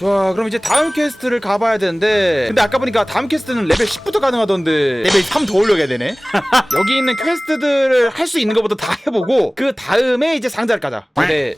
자 그럼 이제 다음 퀘스트를 가봐야 되는데 근데 아까 보니까 다음 퀘스트는 레벨 10부터 가능하던데 레벨 3 더 올려야 되네. 여기 있는 퀘스트들을 할 수 있는 것부터 다 해보고 그 다음에 이제 상자를 까자. 근데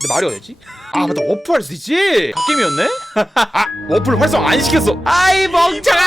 근데 말이 어딨지? 아 맞다. 워프 할 수 있지? 갓게임이었네? 아 워프를 활성 안 시켰어. 아이 멍청아!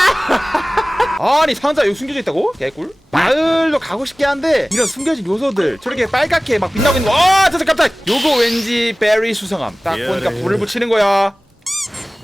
아니 상자 여기 숨겨져 있다고? 개꿀. 마을로 가고 싶긴 한데 이런 숨겨진 요소들 저렇게 빨갛게 막 빛나고 있는 거아 진짜 깜짝! 요거 왠지 베리 수성함. 딱 보니까 불을 붙이는 거야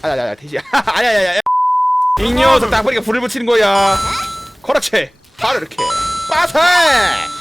아야야야 돼지 아야야야 이 녀석 딱 보니까 불을 붙이는 거야. 그렇지. 바로 이렇게. 빠세!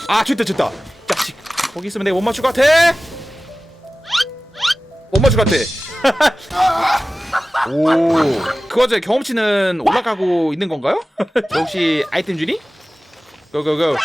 아 됐다 됐다. 자식 거기 있으면 내가 못 맞출 것 같아? 못 맞출 것 같아. 오 그거죠 경험치는 올라가고 있는 건가요? 저 혹시 아이템 주니? 고고고.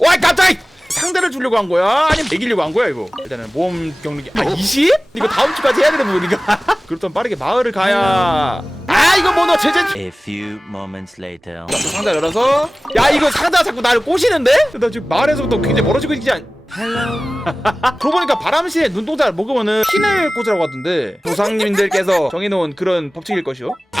와 깜짝 상대를 주려고 한 거야? 아니면 매기려고 한 거야 이거 일단은 모험 경력이 아 20? 이거 다음 주까지 해야 되는 부분인가? 그렇다면 빠르게 마을을 가야 아 이거 뭐너 제재 A few moments later. 자, 상자 열어서 야 이거 상자 자꾸 나를 꼬시는데? 나 지금 마을에서부터 굉장히 멀어지고 있지 않... 그러고 보니까 바람씨의 눈동자를 먹으면은 핀을 꽂으라고 하던데 조상님들께서 정해놓은 그런 법칙일 것이오 아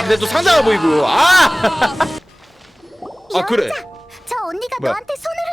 근데 또 상자가 보이고 아! 아 그래 저 언니가 뭐야? 너한테 손을.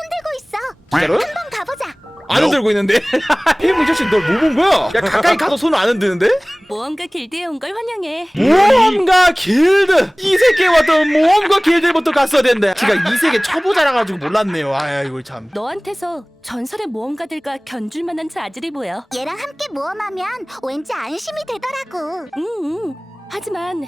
진짜로? 한번 가보자. 안 흔들고 있는데? 이 자식 널 뭐 본 거야? 야 가까이 가도 손을 안 흔드는데? 모험가 길드에 온 걸 환영해. 모험가 길드 이 세계에 왔던 모험가 길드부터 갔어야 된대 제가 이 세계 초보자라 가지고 몰랐네요 아이고 참 너한테서 전설의 모험가들과 견줄 만한 자질이 보여. 얘랑 함께 모험하면 왠지 안심이 되더라고. 응, 응. 하지만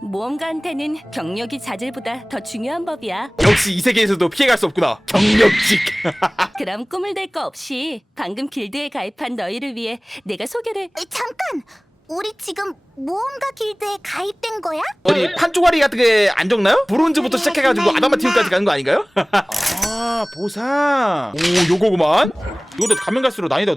모험가한테는 경력이 자질보다 더 중요한 법이야. 역시 이 세계에서도 피해갈 수 없구나 경력직 그럼 꿈을 댈 거 없이 방금 길드에 가입한 너희를 위해 내가 소개를 에, 잠깐. 우리 지금 모험가 길드에 가입된 거야? 어디 판조가리 같은 게 안 적나요? 브론즈부터 시작해가지고 아다마티움까지 가는 거 아닌가요? 아 보상 오 요거구만 이것도 가면 갈수록 난이도가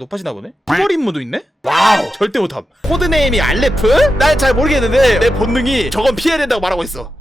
높아지나 보네 투벌 임무도 있네? 와우 절대 못함 코드네임이 알레프? 난 잘 모르겠는데 내 본능이 저건 피해야 된다고 말하고 있어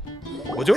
뭐죠?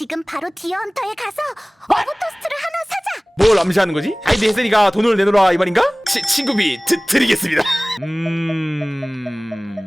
지금 바로 디어헌터에 가서 어부 토스트를 하나 사자. 뭘 암시하는 거지? 아이디 혜선이가 돈을 내놓으라 이 말인가? 치, 친구비 드, 드리겠습니다 음...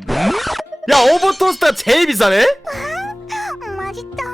야 오버토스트가 제일 비싸네? 음, 맛있다.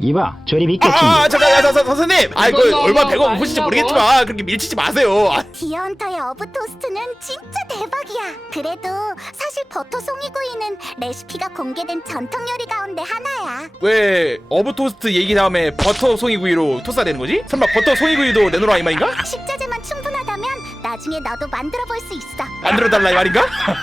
이봐 조립 있겠지 아, 아 잠깐, 야, 자, 자, 선생님. 아, 이거 얼마 배가 고프실지 모르겠지만 그렇게 밀치지 마세요. 아, 디어헌터의 어부 토스트는 진짜 대박이야. 그래도 사실 버터 송이구이는 레시피가 공개된 전통 요리 가운데 하나야. 왜 어부 토스트 얘기 다음에 버터 송이구이로 토스가 되는 거지? 설마 버터 송이구이도 내놓으라 이 말인가? 식자재만 충분하다면 나중에 너도 만들어 볼 수 있어. 만들어 달라 이 말인가?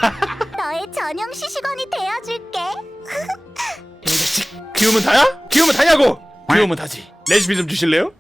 너의 전용 시식원이 되어줄게. 이 자식. 귀여우면 다야? 귀여우면 다냐고? 귀여우면 다지. 레시피 좀 주실래요?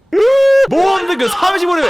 뭐 없는 그 35레벨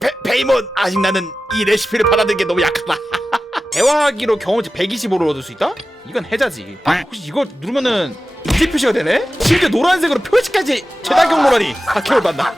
베, 베이몬 아직 나는 이 레시피를 받아들이는 게 너무 약하다 대화하기로 경험치 125를 얻을 수 있다? 이건 해자지 아, 혹시 이거 누르면은 이제 표시가 되네? 심지어 노란색으로 표시까지 최다 경로라니 학회를 받나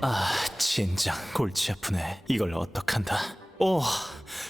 아, 진장 골치 아프네. 이걸 어떡한다. 오,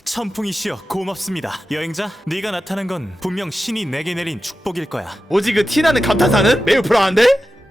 천풍이시여 고맙습니다. 여행자, 네가 나타난 건 분명 신이 내게 내린 축복일 거야. 뭐지 그 티나는 감탄사는? 매우 불안한데?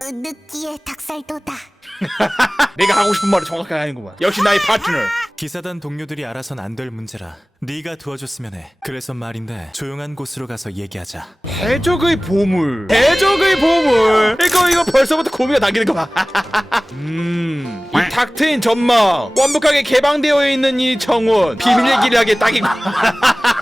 으, 느끼해 닭살도다. 내가 하고 싶은 말을 정확하게 하는구만 역시 나의 파트너 기사단 동료들이 알아선 안 될 문제라 네가 도와줬으면 해. 그래서 말인데 조용한 곳으로 가서 얘기하자. 해적의 보물 해적의 보물 이거 이거 벌써부터 고민가 당기는 거 봐 음이 탁 트인 전망 완벽하게 개방되어 있는 이 정원 비밀의 길을 하게 딱이고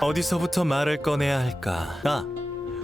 어디서부터 말을 꺼내야 할까? 아,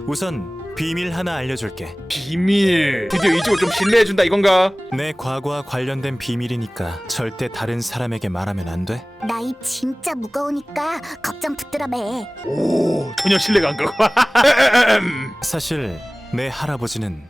우선 비밀 하나 알려줄게. 비밀 드디어 이쪽을 좀 신뢰해준다 이건가 내 과거와 관련된 비밀이니까 절대 다른 사람에게 말하면 안 돼. 나 입 진짜 무거우니까 걱정 붙들어 매. 오 전혀 신뢰가 안 가고 사실 내 할아버지는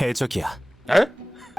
해적이야. 에?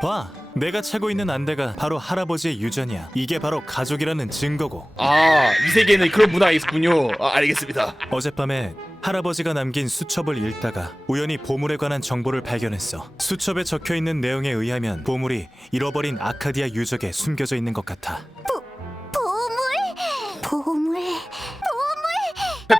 봐, 내가 차고 있는 안대가 바로 할아버지의 유전이야. 이게 바로 가족이라는 증거고. 아 이 세계에는 그런 문화가 있었군요 아, 알겠습니다 어젯밤에 할아버지가 남긴 수첩을 읽다가 우연히 보물에 관한 정보를 발견했어. 수첩에 적혀 있는 내용에 의하면 보물이 잃어버린 아카디아 유적에 숨겨져 있는 것 같아. 보물, 보물.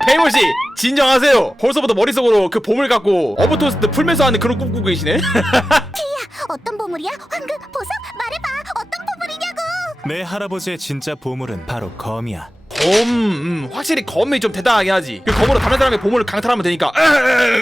페이몬씨 진정하세요 벌써부터 머릿속으로 그 보물 갖고 어부토스트 풀면서 하는 그런 꿈 꾸고 계시네 어떤 보물이야? 황금, 보석? 말해봐. 어떤 보물이냐고. 내 할아버지의 진짜 보물은 바로 검이야. 검 음, 확실히 검이 좀 대단하긴 하지 그 검으로 다른 사람의 보물을 강탈하면 되니까.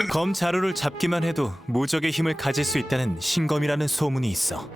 검 자루를 잡기만 해도 무적의 힘을 가질 수 있다는 신검이라는 소문이 있어.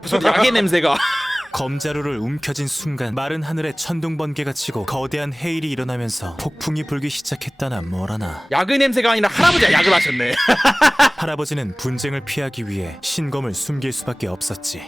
무슨 약의 냄새가 검 자루를 움켜쥔 순간 마른 하늘에 천둥 번개가 치고 거대한 해일이 일어나면서 폭풍이 불기 시작했다나 뭐라나. 약의 냄새가 아니라 할아버지가 약을 마셨네 할아버지는 분쟁을 피하기 위해 신검을 숨길 수밖에 없었지.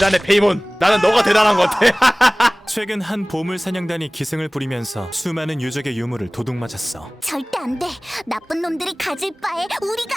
대단해. 페이몬 나는 너가 대단한 것 같아 최근 한 보물 사냥단이 기승을 부리면서 수많은 유적의 유물을 도둑맞았어. 절대 안 돼. 나쁜 놈들이 가질 바에 우리가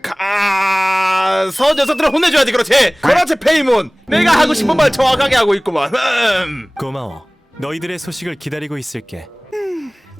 가. 가서 녀석들을 혼내줘야지 그렇지 그렇지 페이몬 내가 하고 싶은 말 정확하게 하고 있구만 음. 고마워. 너희들의 소식을 기다리고 있을게.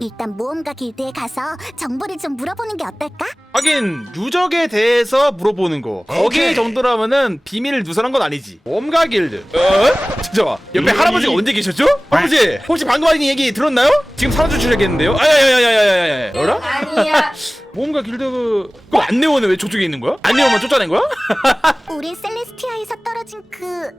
일단 모험가 길드에 가서 정보를 좀 물어보는 게 어떨까? 하긴 유적에 대해서 물어보는 거 거기 정도라면은 비밀을 누설한 건 아니지 모험가 길드 어? 잠깐만 옆에 할아버지가 언제 계셨죠? 할아버지 혹시 방금 하신 얘기 들었나요? 지금 사라져 주셔야겠는데요? 아야야야야야야야 어라? 아니야. 모험가 길드 그... 그 안내원은 왜 저쪽에 있는 거야? 안내원만 쫓아낸 거야? 우린 셀레스티아에서 떨어진 그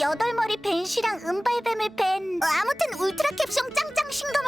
여덟 머리 벤쉬랑 은발뱀을 뺀 어, 아무튼 울트라 캡숑 짱짱 신검을 있어.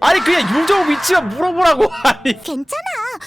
아니 그냥 유적 위치만 물어보라고 아니 괜찮아.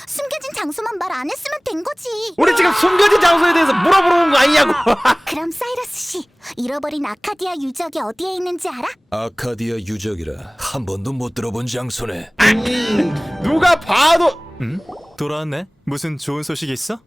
숨겨진 장소만 말 안 했으면 된 거지. 우리 지금 숨겨진 장소에 대해서 물어보러 온 거 아니냐고 그럼 사이러스 씨, 잃어버린 아카디아 유적이 어디에 있는지 알아? 아카디아 유적이라 한 번도 못 들어본 장소네. 누가 봐도 응? 돌아왔네? 무슨 좋은 소식 있어?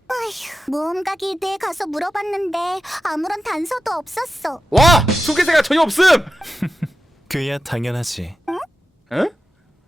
모험가 길드에 가서 물어봤는데 아무런 단서도 없었어. 와 소개세가 전혀 없음 그야 당연하지. 응?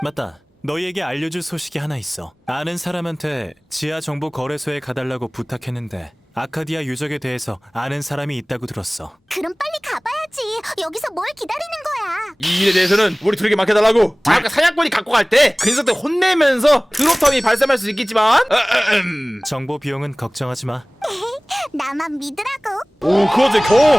맞다. 너희에게 알려줄 소식이 하나 있어. 아는 사람한테 지하 정보 거래소에 가달라고 부탁했는데 아카디아 유적에 대해서 아는 사람이 있다고 들었어. 그럼 빨리 가봐야지. 여기서 뭘 기다리는 거야? 이 일에 대해서는 우리 둘에게 맡겨달라고 아까 사냥꾼이 갖고 갈때그 녀석들 혼내면서 드롭텀이 발생할 수 있겠지만 어, 어, 음. 정보 비용은 걱정하지 마. 나만 믿으라고. 오 그거지 경험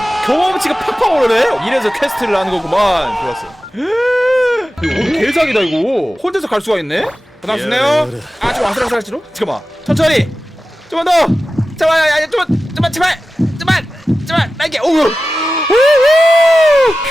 경험치가 팍팍 오르네 이래서 퀘스트를 하는 거구만 좋았어 이거 오 개작이다 이거. 혼자서 갈 수가 있네? 고맙습네요. 아좀 아슬아슬할지로 잠깐만. 천천히! 좀만 더! 잠깐만 야, 야, 좀만 좀만 제발! 좀만! 좀만 날개! 오우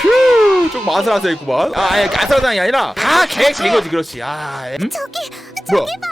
휴 조금 아슬아슬 했구만. 아 아니 아슬아슬한 게 아니라 다 계획 된 거지 그렇지. 아 음? 저기, 뭐야? 저기 봐.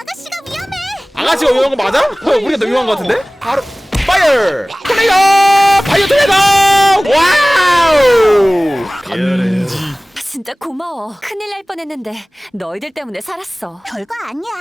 아가씨가 위험해. 아가씨가 위험한 거 맞아? 어, 우리가 더 위험한 거 같은데? 바로 파이어! 토네이도! 파이어 토네이도! 와우! 감지 진짜 고마워. 큰일 날 뻔했는데 너희들 때문에 살았어. 별거 아니야.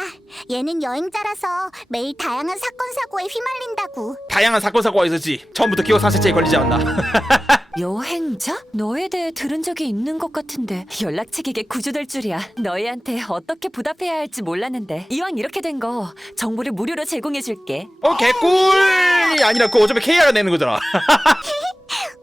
얘는 여행자라서 매일 다양한 사건 사고에 휘말린다고. 다양한 사건 사고가 있었지 처음부터 기억 상실증에 걸리지 않나 여행자? 너에 대해 들은 적이 있는 것 같은데 연락책에게 구조될 줄이야. 너희한테 어떻게 보답해야 할지 몰랐는데 이왕 이렇게 된 거 정보를 무료로 제공해줄게. 어 개꿀이 아니라 그거 어차피 KR가 내는 거잖아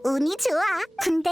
운이 좋아. 근데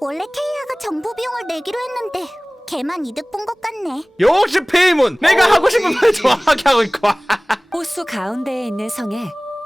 원래 케이아가 정보 비용을 내기로 했는데 걔만 이득 본 것 같네. 역시 페이문 내가 하고 싶은 말 정확하게 하고 있고 호수 가운데에 있는 성에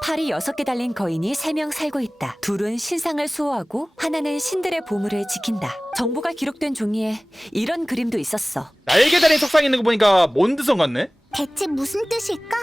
팔이 여섯 개 달린 거인이 세 명 살고 있다. 둘은 신상을 수호하고 하나는 신들의 보물을 지킨다. 정보가 기록된 종이에 이런 그림도 있었어. 날개 달린 석상 있는 거 보니까 몬드성 같네 대체 무슨 뜻일까?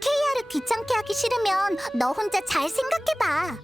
케이아를 귀찮게 하기 싫으면 너 혼자 잘 생각해봐.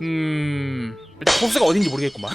음... 일단 호수가 어딘지 모르겠구만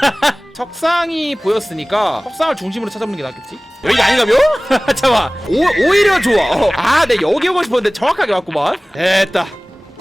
석상이 보였으니까 석상을 중심으로 찾아보는 게 낫겠지? 여기가 아닌가며? 잠깐만 오, 오히려 좋아 어. 아, 내 여기 오고 싶었는데 정확하게 왔구만 됐다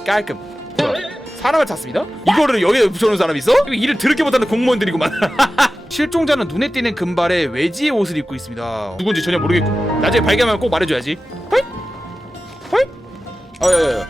깔끔 좋아. 사람을 찾습니다 이거를 여기에 붙여놓은 사람이 있어? 일을 더럽게 못하는 공무원들이구만 실종자는 눈에 띄는 금발에 외지의 옷을 입고 있습니다 누군지 전혀 모르겠고 나중에 발견하면 꼭 말해줘야지? 어여여여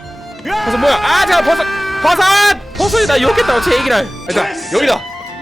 버섯 뭐야 아 잠깐 버섯 버섯 버섯이 나 욕했다 제 얘기를 일단 여기다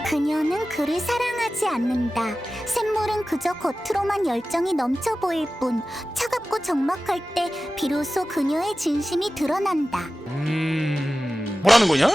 그녀는 그를 사랑하지 않는다. 샘물은 그저 겉으로만 열정이 넘쳐 보일 뿐 차갑고 적막할 때 비로소 그녀의 진심이 드러난다. 음 뭐라는 거냐?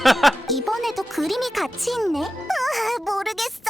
이번에도 그림이 같이 있네. 으아, 모르겠어.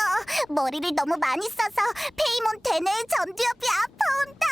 머리를 너무 많이 써서 페이몬 대뇌의 전두엽이 아파온다.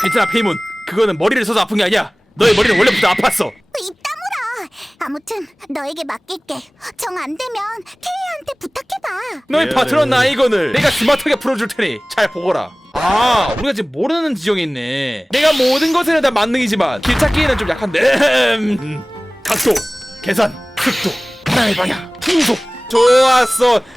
괜찮아 페이몬 그거는 머리를 써서 아픈 게 아니야 너의 머리는 원래부터 아팠어 입 다물어. 아무튼 너에게 맡길게. 정 안 되면 케이한테 부탁해봐. 너의 파트너 나이건을 내가 스마트하게 풀어줄 테니 잘 보거라 아 우리가 지금 모르는 지형에 있네 내가 모든 것에는 다 만능이지만 길 찾기에는 좀 약한데 음, 각도 계산 속도 바람의 방향 풍속 좋았어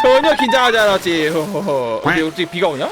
전혀 긴장하지 않았지 호호호. 근데 혹시 비가 오냐?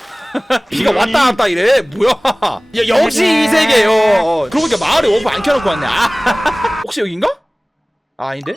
비가 왔다 갔다 이래 뭐야 야 역시 이 세계요 그러고 보니까 마을에 워프 안 켜놓고 왔네 아 혹시 여긴가? 아 아닌데?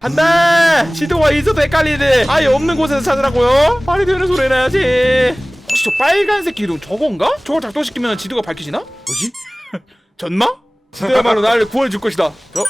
한다 지도가 있어도 헷갈리네 아예 없는 곳에서 찾으라고요? 말이 되는 소리 해야지 혹시 저 빨간색 기둥 저건가? 저걸 작동시키면 지도가 밝혀지나? 뭐지? 전마? 지도야말로 나를 구원해줄 것이다 저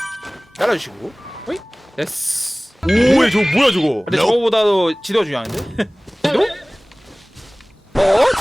따라주시고 어이? 예스 오이 저거 뭐야 저거 근데 저거보다도 지도가 중요한데? 지도?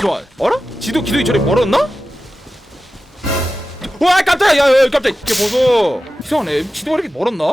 어? 잠깐만 어라? 지도 기둥이 저리 멀었나? 와 깜짝이야. 야, 야 깜짝이야. 이게 보소 이상하네. 지도가 이렇게 멀었나?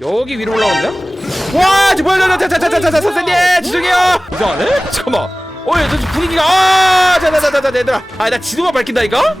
여기 위로 올라오는데? 와 지금 뭐야? 자자자자자 선생님! 죄송해요! 이상하네? 잠깐만. 어이 저 분위기가 아 자자자자자 얘들아. 아나 지도가 밝힌다니까?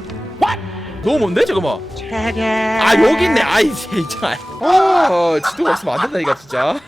너무 먼데? 잠깐만. 아 여기 있네. 아이 진짜 아 지도가 없으면 안 된다니까 진짜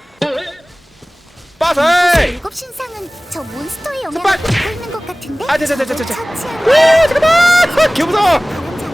일곱 신상은 저 몬스터의! 영향을 받고 있는 것 같은데? 아, 자, 자, 자, 자, 자. 처치하면 오 잠깐만 다른 자, 자, 자,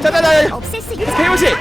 자. 장면을 없앨 수 있다. 페이버씨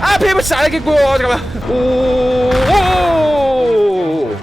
아 페이버씨 안 하겠고요 잠깐만 오 오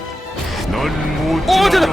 넌못 오, 잠깐.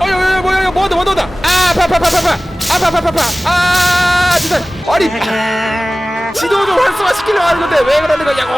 어, 야, 야, 뭐야, 야, 뭐한다, 뭐한다, 뭐한다. 아, 파, 파, 파, 파, 파. 아, 파, 파, 파, 파. 아, 진짜. 아니, 아, 지도 좀 활성화 시키려고 하는 건데 왜 그러는 거냐고.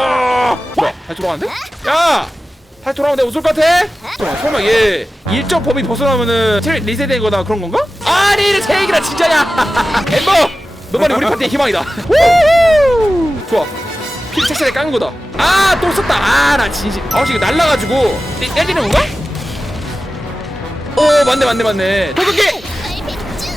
뭐야, 다시 돌아가는데? 야, 다시 돌아오면 내가 웃을 것 같아? 설마 얘 일정 범위 벗어나면은 체력 리셋되거나 그런 건가? 아니, 이제 얘기라 진짜야. 엠버, 너만이 우리 파티의 희망이다. 좋아. 피 착실하게 깐 거다. 아, 또 썼다. 아, 나 진심. 아, 혹시 이거 날라가지고 때- 때리는 건가? 오 맞네 맞네 맞네 도둑기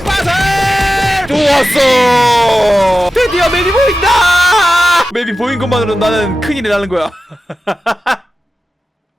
빠살 좋았어 드디어 맵이 보인다 맵이 보인 것만으로 나는 큰일이 나는 거야